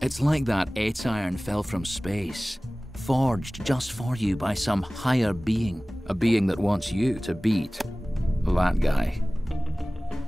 It's like that 8 iron fell from space, forged just for you by some higher being, a being that wants you to beat that guy.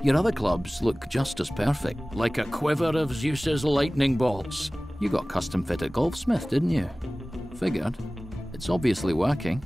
Your other clubs look just as perfect, like a quiver of Zeus's lightning bolts. You got custom fit at Golfsmith, didn't you? Figured. It's obviously working.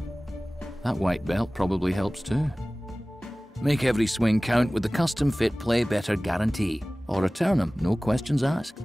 That white belt probably helps too. Make every swing count with the custom fit play better guarantee, or return them, no questions asked.